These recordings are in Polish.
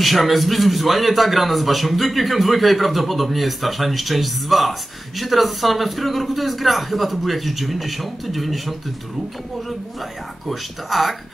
dzisiaj jest wizualnie ta gra nazywa się Duke Nukem 2 i prawdopodobnie jest starsza niż część z was. I się teraz zastanawiam, z którego roku to jest gra. Chyba to był jakiś 90, 92 może góra jakoś, tak?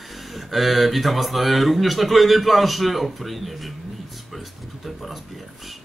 E, witam was na, również na kolejnej planszy, o której nie wiem nic, bo jestem tutaj po raz pierwszy.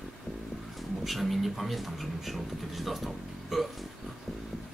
Bo przynajmniej nie pamiętam, żebym się tu kiedyś dostał.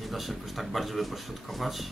Nie da się jakoś tak bardziej wypośrodkować?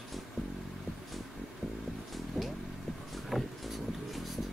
Okej, co tu jest?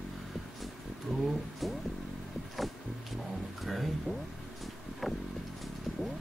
Tu. Okej. Nie.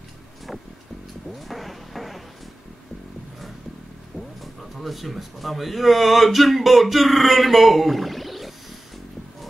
Dobra, to lecimy, spadamy. Ja, Jimbo Geronimo!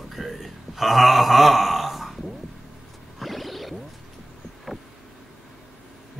Okej. Ha, ha, ha!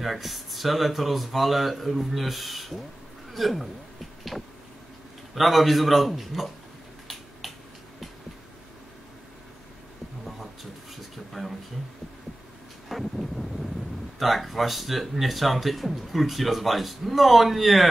Jak strzelę, to rozwalę również... Nie. Brawo, widzu, brawo. No. Chodźcie tu wszystkie pająki. Tak, właśnie nie chciałam tej kulki rozwalić. No nie!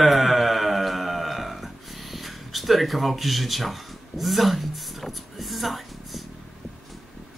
Cztery kawałki życia. Za nic stracone, za nic.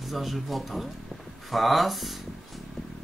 Za żywota. Kwas.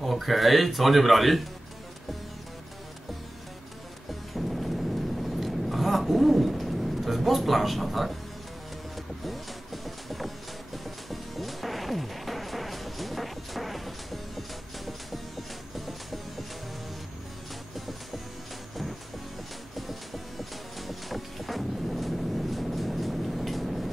Okej, co nie brali? Aha, uuu. To jest boss plansza, tak?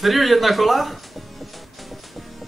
Serio jedna kola?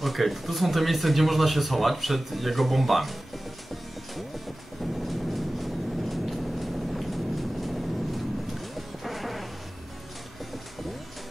Okej, to są te miejsca, gdzie można się schować przed jego bombami.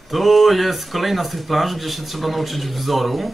Tu jest kolejna z tych planż, gdzie się trzeba nauczyć wzoru.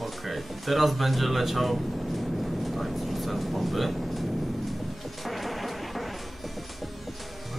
Okej, teraz będzie leciał... Tak, zrzucę bomby.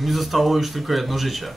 Mi zostało już tylko jedno życie.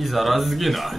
I zaraz zginę.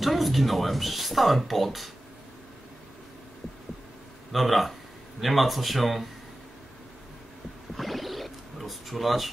Czemu zginąłem? Przecież stałem pod. Dobra, nie ma co się rozczulać.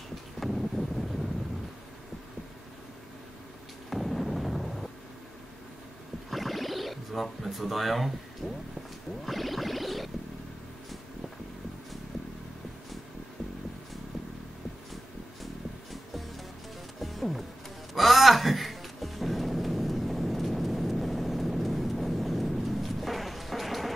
Złapmy co dają.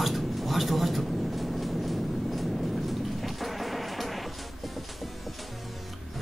Chodź tu, chodź tu, chodź tu.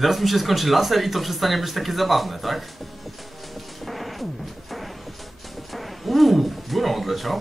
Zaraz mi się skończy laser i to przestanie być takie zabawne, tak? Uuu, górą odleciał.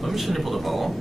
To mi się nie podobało.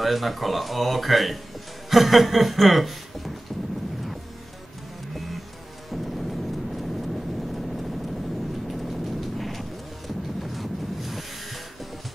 To jedna kola, okej.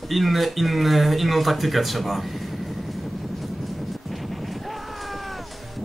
Inny, inny, inną taktykę trzeba.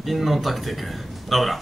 Inną taktykę. Dobra.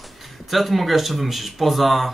Co ja tu mogę jeszcze wymyślić? Poza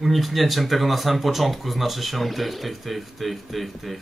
uniknięciem tego na samym początku, znaczy się tych, tych, tych, tych, tych, tych.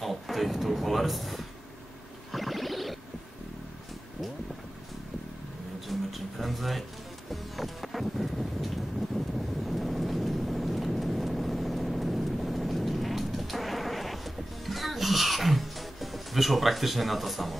O, tych tu cholerstw. Jedziemy czym prędzej. Wyszło praktycznie na to samo.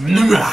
Dobra,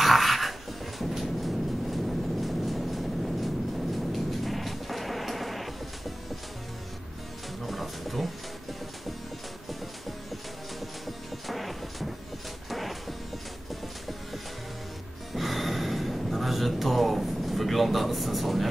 wygląda sensownie.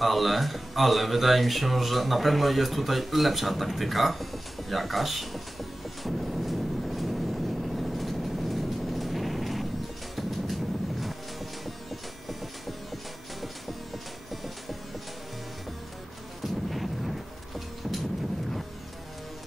Ale, ale wydaje mi się, że na pewno jest tutaj lepsza taktyka. Jakaś.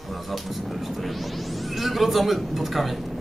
Dobra, zapnę sobie już to jedno. I wracamy pod kamień.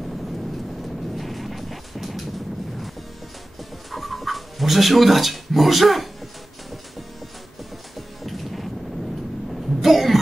Może się udać! Może! BUM!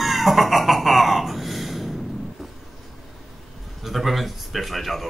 Że tak powiem, spieprzaj dziadu.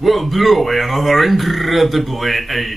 Well, blew away another incredibly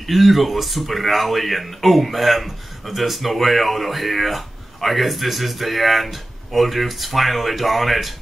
evil super alien. Oh man, there's no way out of here. I guess this is the end. Old Duke's finally done it.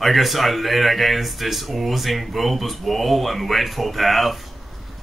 I guess I'll lean against this oozing bulbous wall and wait for death.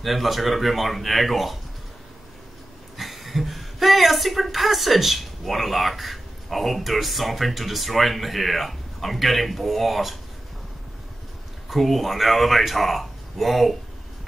Nie wiem dlaczego robiłem od niego. Hey, a secret passage! What a luck. I hope there's something to destroy in here. I'm getting bored. Cool, an elevator. Whoa.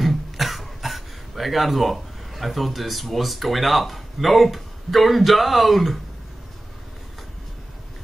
Gardło. I thought this was going up. Nope, going down.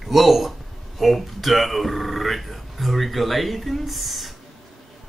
Whoa. Hope the re regulatings?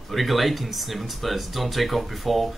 Regulatings, wiem co. Don't take off before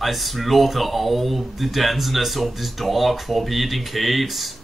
I slaughter all the denseness of this dark, forbidden caves.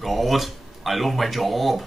God, I love my job.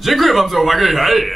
Dziękuję wam za uwagę i hej!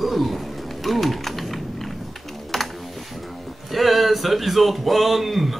Ooh, ooh. Yes, episode 1!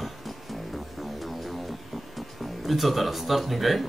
I co teraz? Start new game?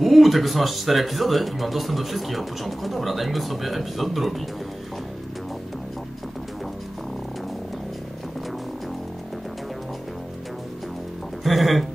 Uuu, tego są aż 4 epizody i mam dostęp do wszystkich od początku. Dobra, dajmy sobie epizod drugi.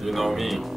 you know me.